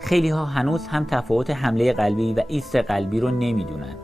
خیلی ها هنوز هم تفاوت حمله قلبی و ایست قلبی رو نمی‌دونن.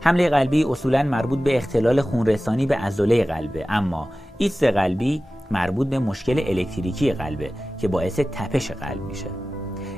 حمله قلبی اصولا مربوط به اختلال خونرسانی به عضله قلبه اما ایست قلبی مربوط به مشکل الکتریکی قلبه که باعث تپش قلب میشه.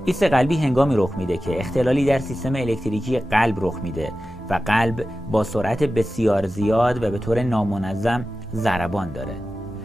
ایست قلبی هنگامی رخ میده که اختلالی در سیستم الکتریکی قلب رخ میده و قلب با سرعت بسیار زیاد و به طور نامنظم ضربان داره.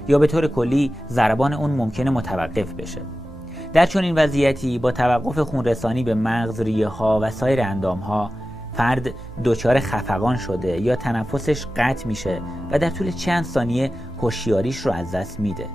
یا به طور کلی ضربان اون ممکنه متوقف بشه. در چنین وضعیتی با توقف خونرسانی به مغز، ریه ها و سایر اندام ها فرد دچار خفقان شده یا تنفسش قطع میشه و در طول چند ثانیه هوشیاریش رو از دست میده.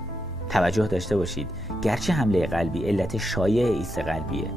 توجه داشته باشید گرچه حمله قلبی علت شایع ایست قلبیه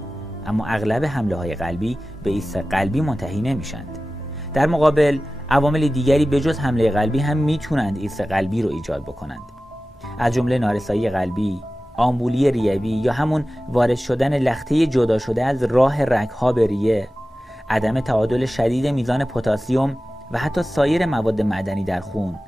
اما اغلب حمله های قلبی به ایست قلبی منتهی نمیشند. در مقابل عوامل دیگری به جز حمله قلبی هم می‌تونند ایست قلبی رو ایجاد بکنند. از جمله نارسایی قلبی آمبولی ریوی یا همون وارد شدن لخته جدا شده از راه رگها به ریه. عدم تعادل شدید میزان پتاسیم و حتی سایر مواد معدنی در خون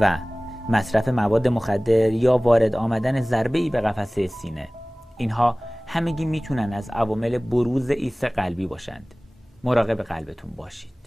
و مصرف مواد مخدر یا وارد آمدن ضربه ای به قفسه سینه. اینها همگی می‌تونن از عوامل بروز ایست قلبی باشند. مراقب قلبتون باشید.